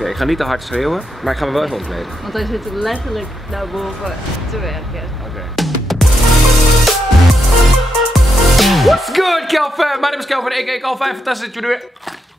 Oké, ik ga niet te hard schreeuwen, maar ik ga me wel even omkleden. Want hij zit letterlijk daarboven te werken. Oké. What's good, Kelvin? Mijn naam is Kelvin, ik al vijf fantastisch dat jullie weer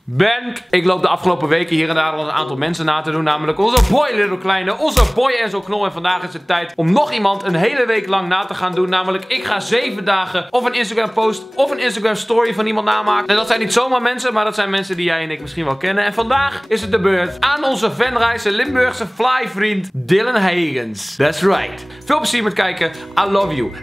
bent. Ik loop de afgelopen weken hier en daar al een aantal mensen na te doen. Namelijk onze boy Little Kleine, onze boy Enzo Knol. En vandaag is het tijd om nog iemand een hele week lang na te gaan doen. Namelijk ik ga zeven dagen of een Instagram post of een Instagram story van iemand namaken. En dat zijn niet zomaar mensen, maar dat zijn mensen die jij en ik misschien wel kennen. En vandaag is het de beurt aan onze fanreizen Limburgse fly vriend Dylan Hagens. That's right. Veel plezier met kijken. I love you.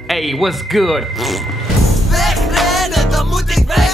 Hey, what's good? Wegrennen, dan moet ik wegrennen.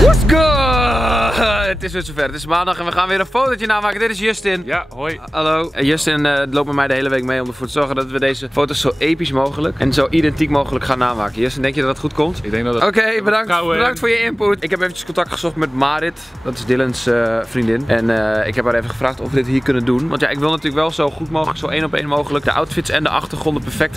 What's good? Het is weer zover. Het is maandag en we gaan weer een fotootje namaken. Dit is Justin. Ja, hoi. Hallo. Eh, Justin eh, loopt met mij de hele week mee om ervoor te zorgen dat we deze foto's zo episch mogelijk en zo identiek mogelijk gaan namaken. Justin, denk je dat het goed komt? Ik denk dat het... Oké, bedankt, bedankt voor je input. Ik heb eventjes contact gezocht met Marit. Dat is Dylan's eh, vriendin. En ik heb haar even gevraagd of we dit hier kunnen doen. Want ja, ik wil natuurlijk wel zo goed mogelijk, zo één op één mogelijk de outfits en de achtergronden perfect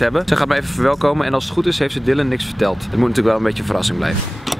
hebben. Ze gaat me even verwelkomen en als het goed is heeft ze Dylan niks verteld. Het moet natuurlijk wel een beetje een verrassing blijven.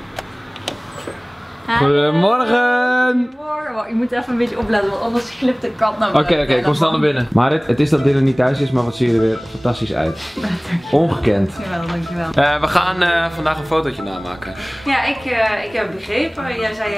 Goedemorgen! Goedemorgen. Je moet even een beetje opletten, want anders glipt de kat naar Oké, oké, kom snel naar binnen. Marit, het is dat Dylan niet thuis is, maar wat zie je er weer fantastisch uit. Ongekend. Dankjewel, dankjewel. Eh, we gaan eh, vandaag een fotootje namaken. Ja, ik, eh, ik heb begrepen. Jij zei,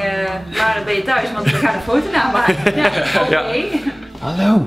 maar ben je thuis, want we gaan een foto namaken. Ja, oké. Ja. Hallo.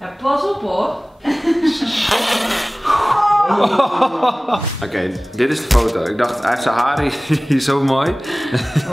Ja, pas op hoor. Oké, dit is de foto. Ik dacht, hij heeft zijn haar hier zo mooi.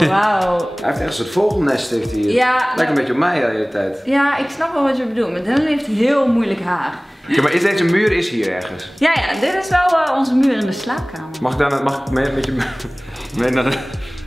Wauw. Hij heeft echt een soort vogelnest heeft hier. Ja, Lijkt nou- een beetje op mij de hele tijd. Ja, ik snap wel wat je bedoelt. Maar Dylan heeft heel moeilijk haar. Oké, maar is deze muur is hier ergens? Ja, ja, dit is wel eh, onze muur in de slaapkamer. Mag ik, dan, mag ik mee met je mee naar de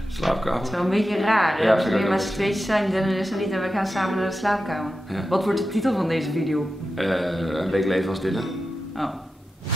slaapkamer? Het is wel een beetje raar. Ja, hè? Als we met z'n tweetjes zijn, Dylan is er niet en we gaan samen naar de slaapkamer. Ja. Wat wordt de titel van deze video? Eh, een week leven als Dylan. Oh.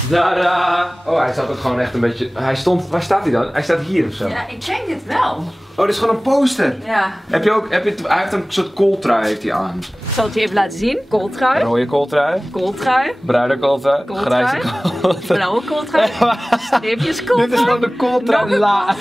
Tada! Oh, hij zat ook gewoon echt een beetje... Hij stond... Waar staat hij dan? Hij staat hier of zo. Ja, ik denk dit wel. Oh, dit is gewoon een poster. Ja. Heb je ook... Heb je, hij heeft een soort kooltrui heeft hij aan. Ik zal het je even laten zien. Kooltrui. Rode kooltrui. Kooltrui. Bruine kooltrui. Kooltrui. Grijze kooltrui. Blauwe kooltrui. Streepjes kooltrui. Dit is gewoon de kooltrui Nog een la.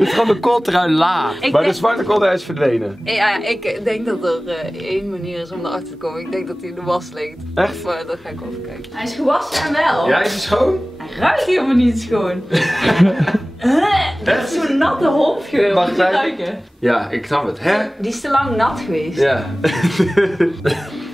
Dit is gewoon de kooltrui la. Ik Maar de zwarte kooltrui is verdwenen. Ja, ik denk dat er eh, één manier is om erachter te komen. Ik denk dat hij in de was ligt. Echt? Of eh, dat ga ik even kijken. Hij is gewassen en wel. Ja, is hij schoon? Hij ruikt helemaal niet schoon. Dat is zo'n natte hoofdgeur. Mag ik ruiken? Ja, ik snap het. Hè? Die is te lang nat geweest. Ja.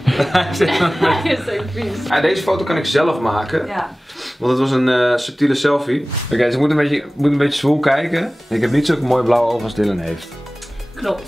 Hij is echt vies. Deze foto kan ik zelf maken, Ja. Want het was een eh, subtiele selfie. Oké, ze moet een beetje, moet een beetje zwoel kijken. Ik heb niet zulke mooie blauwe ogen als Dylan heeft. Klopt.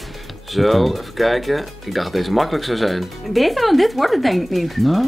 Zo, even kijken. Ik dacht dat deze makkelijk zou zijn. Beter dan dit wordt het denk ik niet. Nou,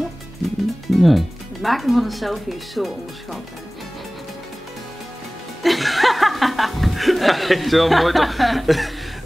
nee. Het maken van een selfie is zo onderschat. Hè? Is wel mooi toch?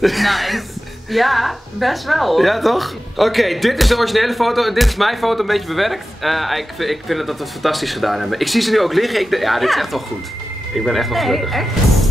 Nice. Ja, best wel. Ja, toch? Oké, dit is de originele foto en dit is mijn foto een beetje bewerkt. Eh, ik, vind- ik vind dat we het fantastisch gedaan hebben. Ik zie ze nu ook liggen. Ik, ja, dit is echt wel goed. Ik ben echt wel Nee, gelukkig. echt.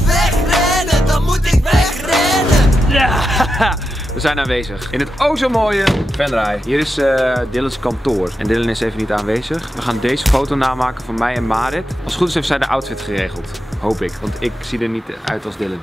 Wegrennen, dan moet ik wegrennen. We zijn aanwezig in het o zo mooie Venray. Hier is eh Dylan's kantoor. En Dylan is even niet aanwezig. We gaan deze foto namaken van mij en Marit. Als het goed is heeft zij de outfit geregeld. Hoop ik, want ik zie er niet uit als Dylan.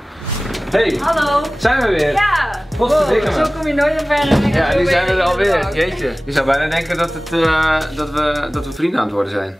Hey, Hallo. zijn we weer? Ja. Wow, zo kom je nooit ver Ja, nu zijn we er alweer. Jeetje. Je zou bijna denken dat, het, eh, dat, we, dat we vrienden aan het worden zijn.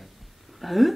Huh?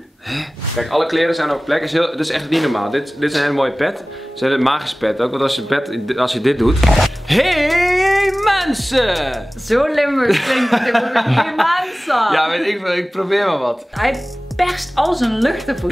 Kijk, alle kleren zijn op plek. Is heel, is echt niet normaal. Dit, dit is een hele mooie pet. Het is een magische pet ook. Want als je, pet, als je dit doet. Hey mensen! Zo Limburg klinkt het. Hey mensen. Ja, weet ik veel. Ik probeer maar wat. Hij perst al zijn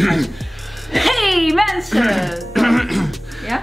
mij. Hey mensen. ja?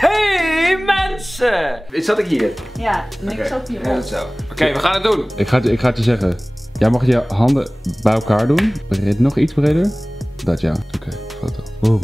Hey mensen! Zat ik hier? Ja, niks Oké, zat zo. Oké, we gaan het doen. Ik ga, het- ik ga het je zeggen. Jij mag je handen bij elkaar doen. Breed, nog iets breder. Dat ja. Oké, foto. Boom.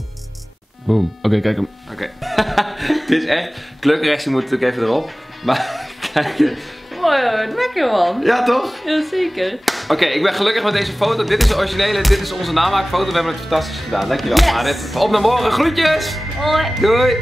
Boom. Oké, kijk hem. Oké. Dit is echt. Kleurenreactie moet natuurlijk even erop. Maar kijk. Wow, lekker man. Ja, toch? Jazeker. Oké, ik ben gelukkig met deze foto. Dit is de originele, dit is onze namaakfoto. We hebben het fantastisch gedaan. Dankjewel, Yes. Marit. Op naar morgen. Groetjes! Hoi. Doei!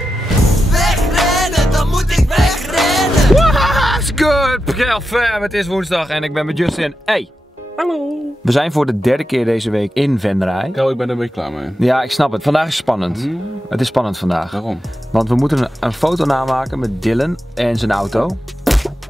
Wegrennen, dan moet ik wegrennen. What's good, Pkel fam? Het is woensdag en ik ben met Justin. Hey! Hallo! We zijn voor de derde keer deze week in Venray. Kel, ik ben er een beetje klaar mee. Ja, ik snap het. Vandaag is spannend. Het is spannend vandaag. Waarom? Want we moeten een, een foto namaken met Dylan en zijn auto.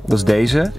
Dat is deze.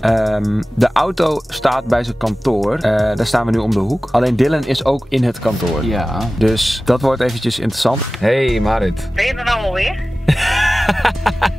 Ehm, de auto staat bij zijn kantoor. Eh, daar staan we nu om de hoek. Alleen Dylan is ook in het kantoor. Ja. Dus dat wordt eventjes interessant. Hey Marit. Ben je er nou alweer?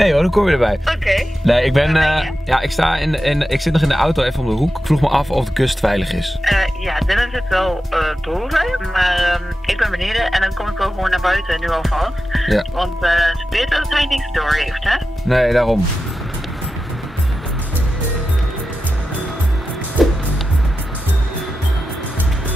Nee hoor, hoe kom je erbij? Oké. Nee, ik ben, eh, ben je? ja, ik sta in, in, ik zit nog in de auto even om de hoek. Ik vroeg me af of de kust veilig is. Eh, ja, Dylan zit wel eh boven, maar ehm, ik ben beneden en dan kom ik wel gewoon naar buiten nu alvast. Ja. Want eh ze weten dat hij niks door heeft, hè? Nee, daarom.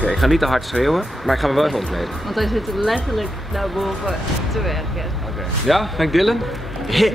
Oké, ik ga niet te hard schreeuwen, maar ik ga me wel even omkleden. Want hij zit letterlijk daarboven te werken. Oké. Ja, ben ik Dylan? Hey,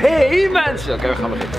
hey mensen! Oké, we gaan beginnen.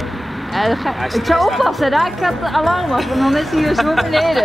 Ja, ga- Hij is- ik zou oppassen, daar gaat de alarm af, want dan is hij hier zo beneden.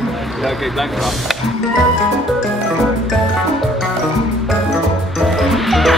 Ja, oké, eraf.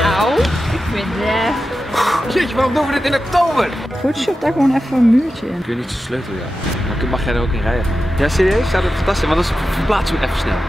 Nou, ik vind eh Jeetje, waarom doen we dit in oktober? Photoshop daar gewoon even een muurtje in. Kun je niet zijn sleutel, ja. Maar mag jij er ook in rijden? Ja, serieus? Zou dat fantastisch Want dan verplaatsen we hem even snel.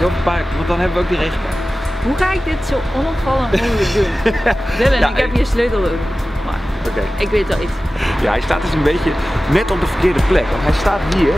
Zo een paar, want dan hebben we ook die regenpijp. Hoe ga ik dit zo onopvallend mogelijk doen? Dylan, Ja, ik heb je sleutel ook. Maar Oké. ik weet wel iets. Ja, hij staat dus een beetje net op de verkeerde plek. Want hij staat hier,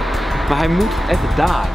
maar hij moet even daar.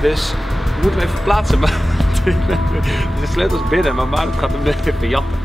Dus we moeten hem even plaatsen. Maar de sleutel is binnen, maar Maarten gaat hem net even jatten.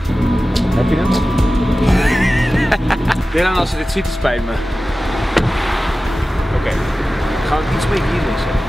Heb je hem? Dylan, als je dit ziet, spijt me. Oké, ik ga iets meer hier neerzetten.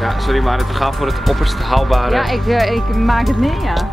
Ja, sorry Maarten, we gaan voor het opperst haalbare. Ja, ik, eh, ik maak het mee, ja.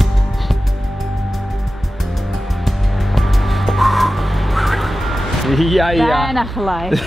ja, ja. Bijna gelijk.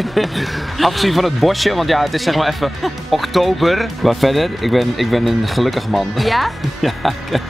Afgezien van het bosje, want ja, het is zeg maar even oktober. Maar verder, ik ben, ik ben een gelukkig man. Ja? ja, oké.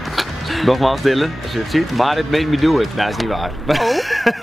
Nogmaals Dylan, als je het ziet. Maar it made me do it. Nou, dat is niet waar. Oh?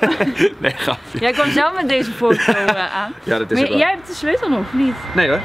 nee, grapje. Jij kwam zelf met deze foto eh, aan. Ja, dat is Maar het wel. jij hebt de sleutel nog, of niet? Nee hoor.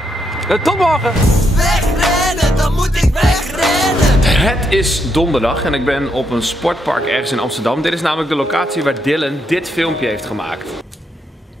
Eh, tot morgen! Wegrennen, dan moet ik wegrennen. Het is donderdag en ik ben op een sportpark ergens in Amsterdam. Dit is namelijk de locatie waar Dylan dit filmpje heeft gemaakt.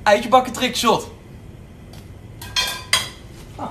Eitje bakken trickshot. Ah.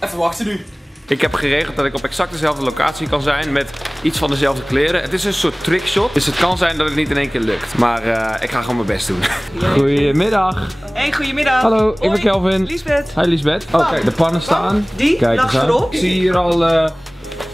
Even wachten nu. Ik heb geregeld dat ik op exact dezelfde locatie kan zijn met iets van dezelfde kleren. Het is een soort trickshot, dus het kan zijn dat het niet in één keer lukt. Maar eh, ik ga gewoon mijn best doen. Goedemiddag. Hey, goedemiddag. Hallo, ik ben Kelvin. Lisbeth. Hi Lisbeth. Oh kijk, de pannen staan. Die Kijk lag erop. Ik zie hier al eh,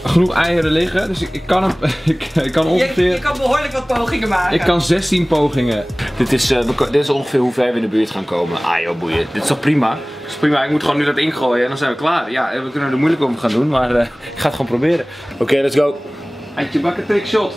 genoeg eieren liggen, dus ik, ik kan hem, ik, ik kan ongeveer... je kan behoorlijk wat pogingen maken. Ik kan 16 pogingen. Dit is, eh, dit is ongeveer hoe ver we in de buurt gaan komen. Ah joh, boeien. Dit is toch prima? Dit is prima. Ik moet gewoon nu dat ingooien en dan zijn we klaar. Ja, eh, we kunnen er moeilijk over gaan doen, maar eh, ik ga het gewoon proberen. Oké, let's go. Eitje bakken trickshot.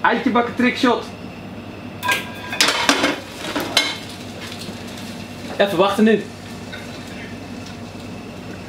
Eitje bakken trickshot. Even wachten nu.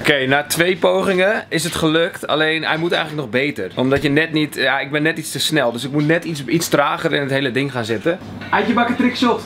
Oké, na twee pogingen is het gelukt. Alleen hij moet eigenlijk nog beter. Omdat je net niet. Ja, ik ben net iets te snel. Dus ik moet net iets, iets trager in het hele ding gaan zitten. Eitje bakken trickshot.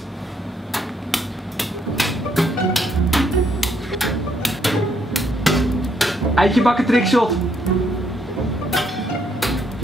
Eitje bakken trickshot.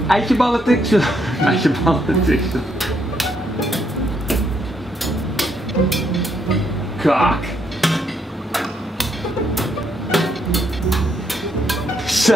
Eitje ballen trickshot. Eitje ballen trickshot. Kaak. Zo,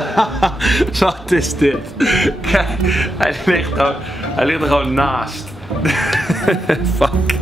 wat is dit? Kijk, hij ligt, gewoon, hij ligt er gewoon naast. Fuck.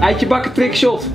Eitje bakken trickshot.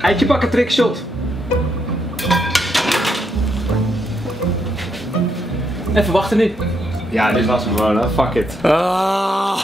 Eitje bakken trickshot. Even wachten nu. Ja, dit was hem gewoon, hè. Fuck it. Ah.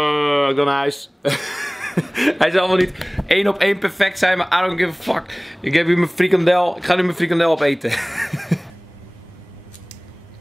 Ik ga naar huis. Hij zal allemaal niet één op één perfect zijn, maar I don't give a fuck. Ik heb hier mijn frikandel. Ik ga nu mijn frikandel opeten.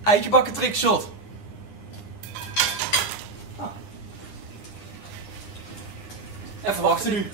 Eitje bakken trickshot. Ah. Even wachten nu.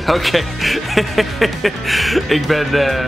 Oké. ik ben, eh,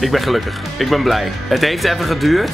ik ben gelukkig. Ik ben blij. Het heeft even geduurd.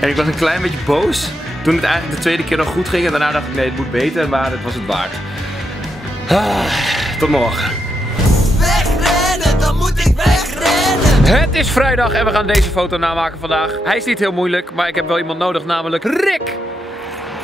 En ik was een klein beetje boos. Toen het eigenlijk de tweede keer nog goed ging. En daarna dacht ik, nee, het moet beter. Maar het was het waard. Ah, tot morgen. Wegrennen, dan moet ik wegrennen. Het is vrijdag en we gaan deze foto namaken vandaag. Hij is niet heel moeilijk, maar ik heb wel iemand nodig, namelijk Rick.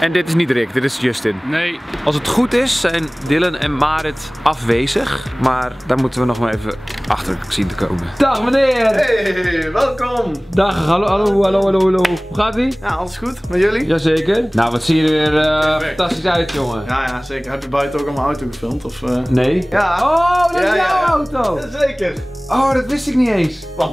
En dit is niet Rick, dit is Justin. Nee. Als het goed is, zijn Dylan en Marit afwezig. Maar daar moeten we nog maar even achter zien te komen. Dag meneer! Hey, welkom! Dag, hallo, hallo, hallo, hallo, hallo. Hoe gaat ie? Ja, alles goed met jullie? Jazeker. Nou, wat zie je er weer eh, fantastisch uit, jongen. Ja, ja, zeker. Heb je buiten ook al mijn auto gefilmd? Of, eh? Nee? Ja. Oh, dat is Ja, jouw ja. auto! Zeker. Oh, dat wist ik niet eens. Want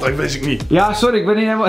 dat wist ik niet. Ja, sorry, ik ben niet helemaal...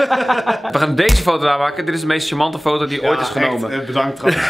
we gaan deze foto aanmaken. Dit is de meest charmante foto die ooit is genomen. echt, eh, bedankt trouwens.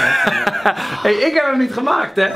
hey, ik heb hem niet gemaakt, hè?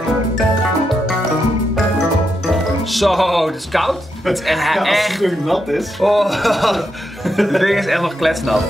Zo, het is koud. Het is echt, Ja, als het nat is. Oh, dit ding is echt nog kletsnat.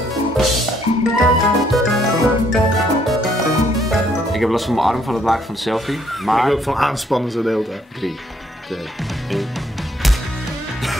Ik heb last van mijn arm van het maken van de selfie. Ik Maar. ben ook van aanspannen zo de hele tijd. 3, 2,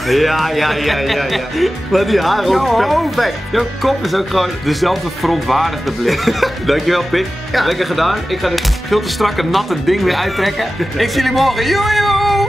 Ja, ja, ja, ja, ja. Maar die haar ook Yo. perfect. Jouw kop is ook gewoon dezelfde verontwaardigde blik. Dankjewel, Pik. Lekker gedaan. Ik ga dit veel te strakke, natte ding weer uittrekken. Ik zie jullie morgen. Joejoe!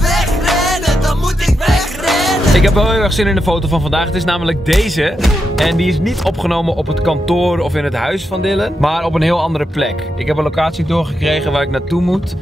Wegrennen, dan moet ik wegrennen. Ik heb wel heel erg zin in de foto van vandaag. Het is namelijk deze. En die is niet opgenomen op het kantoor of in het huis van Dylan. Maar op een heel andere plek. Ik heb een locatie doorgekregen waar ik naartoe moet.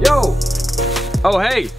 Yo! Oh, hey!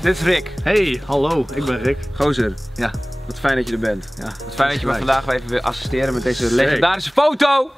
Dit is Rick. Hey, hallo, ik ben Rick. Gozer. Ja. Wat fijn dat je er bent. Ja, Wat fijn dat je me vandaag weer even wil assisteren met deze legendarische foto!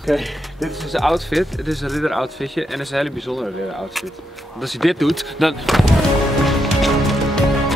Oké, dit is dus de outfit. Het is een ridder outfitje en het is een hele bijzondere ridder outfit. Want als je dit doet, dan...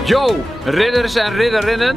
Yo! Ridders en ridderinnen.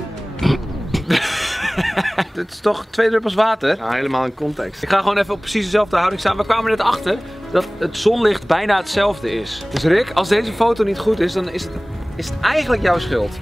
dit is toch twee druppels water? Ja, helemaal in context. Ik ga gewoon even op precies dezelfde houding staan. We kwamen net achter dat het zonlicht bijna hetzelfde is. Dus Rick, als deze foto niet goed is, dan is het, is het eigenlijk jouw schuld.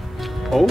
Oh?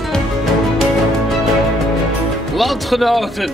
Landgenoten,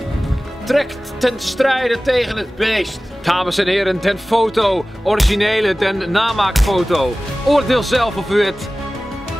trekt ten strijde tegen het beest. Dames en heren, ten foto, originele, ten namaakfoto. Oordeel zelf of u het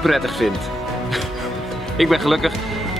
prettig vindt. Ik ben gelukkig.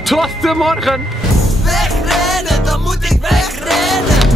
Tot de morgen! Wegrennen, dan moet ik wegrennen.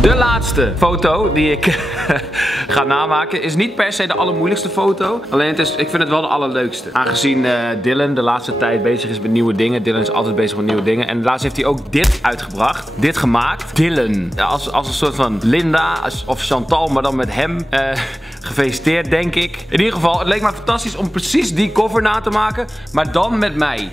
De laatste foto die ik ga namaken is niet per se de allermoeilijkste foto. Alleen het is, ik vind het wel de allerleukste. Aangezien eh, Dylan de laatste tijd bezig is met nieuwe dingen. Dylan is altijd bezig met nieuwe dingen. En laatst heeft hij ook dit uitgebracht. Dit gemaakt. Dylan. Ja, als, als een soort van Linda of Chantal, maar dan met hem. eh, gefeliciteerd, denk ik. In ieder geval, het leek me fantastisch om precies die cover na te maken. Maar dan met mij.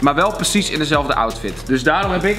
Maar wel precies in dezelfde outfit. Dus daarom heb ik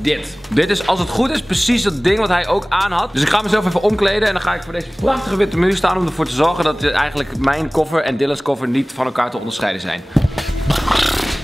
dit. Dit is, als het goed is, precies het ding wat hij ook aan had. Dus ik ga mezelf even omkleden. En dan ga ik voor deze prachtige witte muur staan. Om ervoor te zorgen dat dit eigenlijk mijn cover en Dylan's cover niet van elkaar te onderscheiden zijn.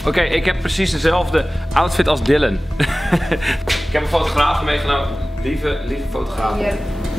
Oké, ik heb precies dezelfde outfit als Dylan. ik heb een fotograaf meegenomen. Lieve, lieve fotograaf. Je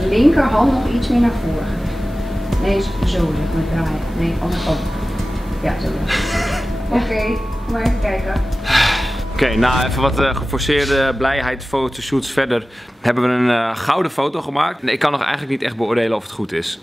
linkerhand nog iets meer naar voren. Nee, zo zeg maar draaien. Nee, andere kant. Ja, zo. Oké, maar even kijken. Oké, na even wat eh, geforceerde blijheid fotoshoots verder hebben we een eh, gouden foto gemaakt. Ik kan nog eigenlijk niet echt beoordelen of het goed is.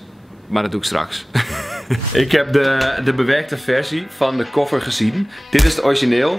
Maar dat doe ik straks. ik heb de, de bewerkte versie van de cover gezien. Dit is het origineel.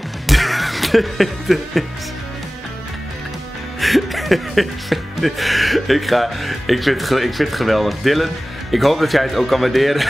ik, ga, ik, vind ik vind het geweldig. Dylan, ik hoop dat jij het ook kan waarderen.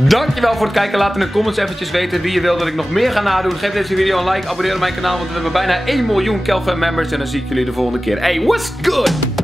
Dankjewel voor het kijken. Laat in de comments eventjes weten wie je wil dat ik nog meer ga nadoen. Geef deze video een like, abonneer op mijn kanaal, want we hebben bijna 1 miljoen Kelvin members. En dan zie ik jullie de volgende keer. Hey, what's good?